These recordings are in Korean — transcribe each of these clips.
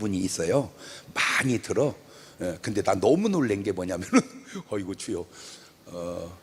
분이 있어요. 많이 들어. 예, 근데 나 너무 놀란 게 뭐냐면은 어이구 주여. 어,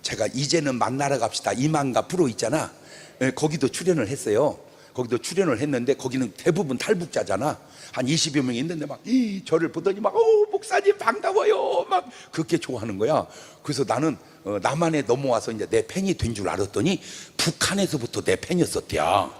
제가 이제는 만나러 갑시다. 이만가 프로 있잖아. 예, 거기도 출연을 했어요. 거기도 출연을 했는데 거기는 대부분 탈북자잖아. 한 20여 명이 있는데 막 이, 저를 보더니 막 어, 목사님 반가워요. 막 그렇게 좋아하는 거야. 그래서 나는 어, 남한에 넘어와서 이제 내 팬이 된 줄 알았더니 북한에서부터 내 팬이었었대야. 어,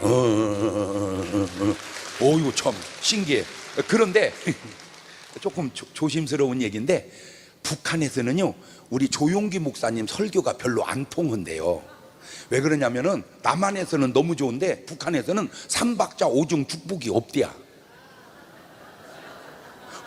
어, 어, 어, 어. 어이구 참 신기해. 그런데 조금 조, 조심스러운 얘기인데 북한에서는요 우리 조용기 목사님 설교가 별로 안 통한대요. 왜 그러냐면은 남한에서는 너무 좋은데 북한에서는 삼박자 오중 축복이 없대야.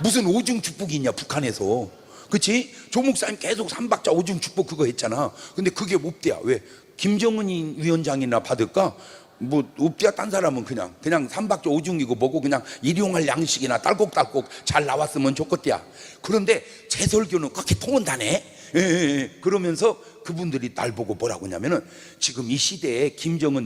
무슨 오중 축복이 있냐 북한에서. 그치? 조 목사님 계속 삼박자 오중 축복 그거 했잖아. 근데 그게 없대야. 왜? 김정은 위원장이나 받을까? 뭐 없대야 딴 사람은 그냥 그냥 삼박자 오중이고 뭐고 그냥 일용할 양식이나 딸꾹딸꾹 잘 나왔으면 좋겠대야. 그런데 제 설교는 그렇게 통한다네. 예, 예, 예. 그러면서 그분들이 날 보고 뭐라고 하냐면은 지금 이 시대에 김정은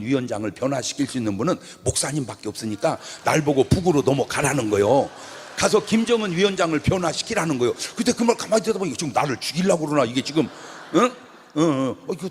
위원장을 변화시킬 수 있는 분은 목사님밖에 없으니까 날 보고 북으로 넘어가라는 거요. 가서 김정은 위원장을 변화시키라는 거예요. 근데 그말 가만히 보니까 지금 나를 죽이려고 그러나 이게 지금 응? 어, 어, 어, 이거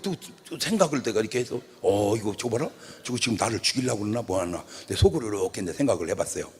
생각을 내가 이렇게 해서 어 이거 저거 봐라 저거 지금 나를 죽이려고 그러나 뭐 하나 내 속으로 이렇게 이제 생각을 해봤어요.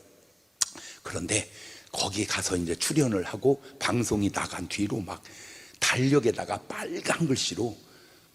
그런데 거기 가서 이제 출연을 하고 방송이 나간 뒤로 막 달력에다가 빨간 글씨로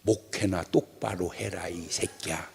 목회나 똑바로 해라 이 새끼야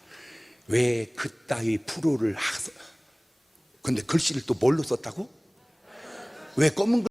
왜 그따위 프로를 하서 근데 글씨를 또 뭘로 썼다고? 왜 검은 글